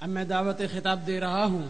اب میں دعوت خطاب دے رہا ہوں۔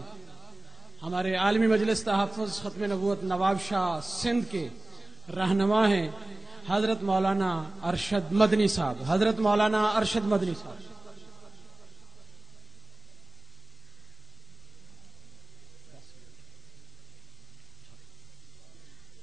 ہمارے عالمی مجلس تحفظ ختم نبوت نواب شاہ سندھ کے رہنما ہیں حضرت مولانا ارشد مدنی صاحب۔ حضرت مولانا ارشد مدنی صاحب۔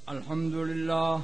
الحمد لله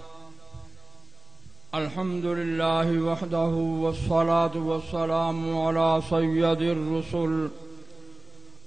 الحمد لله وحده والصلاة والسلام على سيد الرسل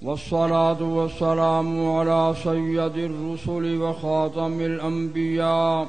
والصلاة والسلام على سيد الرسل وخاتم الأنبياء.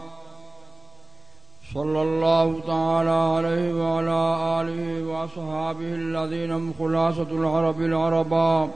صلى الله تعالى عليه وعلى آله وأصحابه الذين هم خلاصة العرب العرباء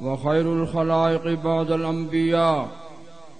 وخير الخلائق بعد الأنبياء.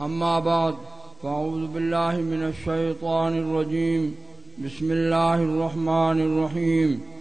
أما بعد، فأعوذ بالله من الشيطان الرجيم. بسم الله الرحمن الرحيم.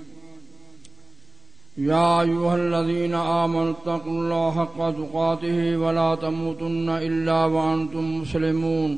يا أيها الذين آمنوا اتقوا الله حق تقاته ولا تموتن إلا وأنتم مسلمون.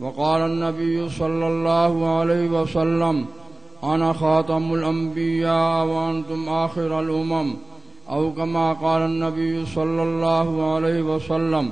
وقال النبي صلى الله عليه وسلم أنا خاتم الأنبياء وأنتم آخر الأمم. أو كما قال النبي صلى الله عليه وسلم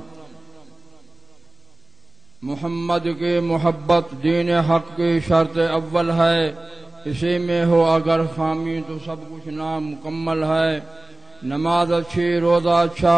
محمد کی محبت دین حق کی شرط اول ہے۔ اسی میں ہو اگر خامی تو سب کچھ نام مکمل ہے۔ نماز اچھی، روزہ اچھا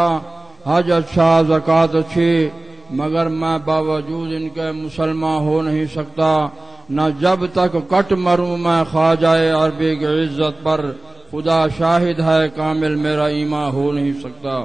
حج اچھا زکوٰۃ اچھی، مگر میں باوجود ان کے مسلمان ہو نہیں سکتا۔ نہ جب تک کٹ مروں میں خواہ جائے عربی کی عزت پر خدا شاہد ہے، کامل میرا ایمان ہو نہیں سکتا۔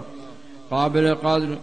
قابل قدر،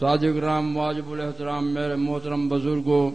صادق رام، واجب الحترام میرے محترم بزرگوں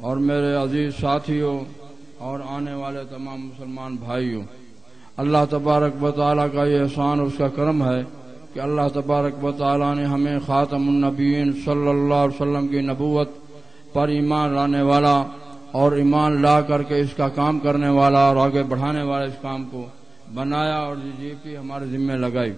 اور میرے عزیز ساتھیوں اور آنے والے تمام مسلمان بھائیوں، اللہ تبارک و تعالیٰ کا یہ احسان اس کا کرم ہے کہ اللہ تبارک و تعالیٰ نے ہمیں خاتم النبیین صلی اللہ علیہ وسلم کی نبوت پر ایمان لانے والا اور ایمان لا کر کے اس کا کام کرنے والا اور آگے بڑھانے والا اس کام کو بنایا اور جی پی ہمارے ذمے لگائی۔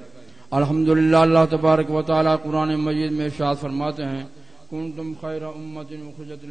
الحمدللہ اللہ تبارک و تعالیٰ قرآن مجید میں ارشاد فرماتے ہیں کن تم خیر امت خجت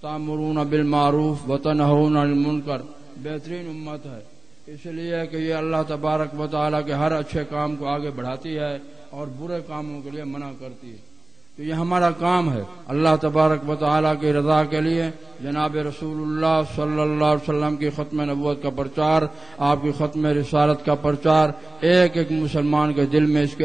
تامرون بالمعروف و تنہون المنکر، بہترین امت ہے۔ اس لیے کہ یہ اللہ تبارک و تعالیٰ کے ہر اچھے کام کو آگے بڑھاتی ہے اور برے کاموں کے لیے منع کرتی ہے۔ تو یہ ہمارا کام ہے۔ اللہ تبارک و تعالیٰ کی رضا کے لیے جناب رسول اللہ صلی اللہ علیہ وسلم کی ختم نبوت کا پرچار، آپ کی ختم رسالت کا پرچار، ایک ایک مسلمان کے دل میں اس کی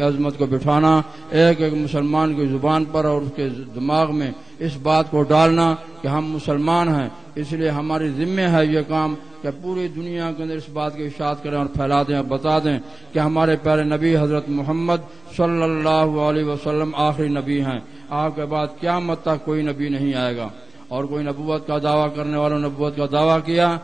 عظمت کو بٹھانا، ایک ایک مسلمان کی زبان پر اور اس کے دماغ میں اس بات کو ڈالنا کہ ہم مسلمان ہیں، اس لیے ہماری ذمہ ہے یہ کام کہ پوری دنیا کے اندر اس بات کی اشاعت کریں اور پھیلا دیں اور بتا دیں کہ ہمارے پیارے نبی حضرت محمد صلی اللہ علیہ وسلم آخری نبی ہیں۔ آپ کے بعد قیامت تک کوئی نبی نہیں آئے گا۔ اور کوئی نبوت کا دعویٰ کرنے والوں نبوت کا دعویٰ کیا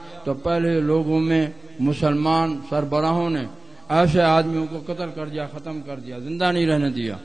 تو پہلے لوگوں میں مسلمان سربراہوں نے ایسے آدمیوں کو قتل کر دیا، ختم کر دیا، زندہ نہیں رہنے دیا۔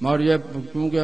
مگر یہ کیونکہ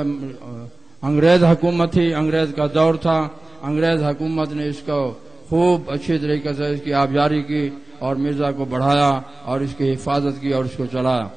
انگریز حکومت تھی، انگریز کا دور تھا۔ انگریز حکومت نے اس کو خوب اچھی طریقے سے اس کی آبیاری کی اور مرزا کو بڑھایا اور اس کی حفاظت کی اور اس کو چلایا۔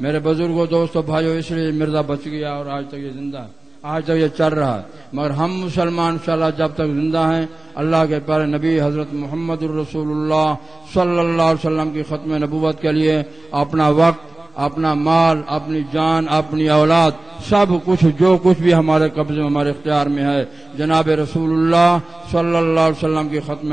میرے بزرگوں دوستوں بھائیوں اس لیے مرزا بچ گیا اور آج تک یہ زندہ ہے۔ آج تک یہ چل رہا ہے۔ مگر ہم مسلمان انشاءاللہ جب تک زندہ ہیں، اللہ کے پیارے نبی حضرت محمد الرسول اللہ صلی اللہ علیہ وسلم کی ختم نبوت کے لیے اپنا وقت اپنا مال، اپنی جان، اپنی اولاد، سب کچھ، جو کچھ بھی ہمارے قبضے ہمارے اختیار میں ہے۔ جناب رسول اللہ صلی اللہ علیہ وسلم کی ختم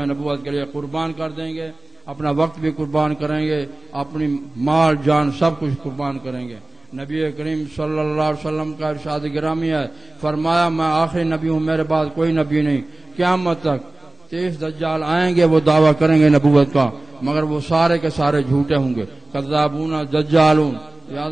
نبوت کے لیے قربان کر دیں گے۔ اپنا وقت بھی قربان کریں گے۔ اپنی مال، جان، سب کچھ قربان کریں گے۔ نبی کریم صلی اللہ علیہ وسلم کا ارشاد گرامی ہے۔ فرمایا، میں آخری نبی ہوں، میرے بعد کوئی نبی نہیں۔ قیامت تک تیس دجال آئیں گے، وہ دعویٰ کریں گے نبوت کا۔ مگر وہ سارے کے سارے جھوٹے ہوں گے۔ قزابون دجالون یاد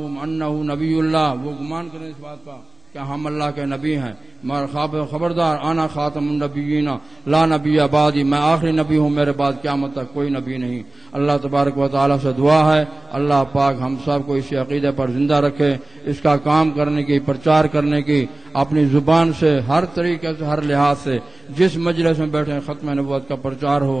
انہ نبی اللہ۔ وہ گمان کریں اس بات کا۔ کہ ہم اللہ کے نبی ہیں۔ مگر خبردار آنا خاتم النبیین۔ لا نبی آبادی میں آخری نبی ہوں میرے بعد قیامت تک، کوئی نبی نہیں۔ اللہ تبارک و تعالیٰ سے دعا ہے۔ اللہ پاک ہم سب کو اسی عقیدے پر زندہ رکھے۔ اس کا کام کرنے کی، پرچار کرنے کی، اپنی زبان سے، ہر طریقے سے، ہر لحاظ سے، جس مجلس میں بیٹھے ختم نبوت کا پرچار ہو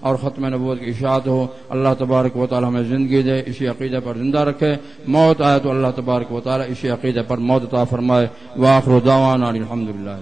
اور ختم نبوت کی اشاعت ہو، اللہ تبارک و تعالیٰ ہمیں زندگی دے، اسی عقیدے پر زندہ رکھے۔ موت آئے تو اللہ تبارک و تعالیٰ اسی عقیدے پر موت عطا فرمائے۔ وآخر دعوانا الحمد للہ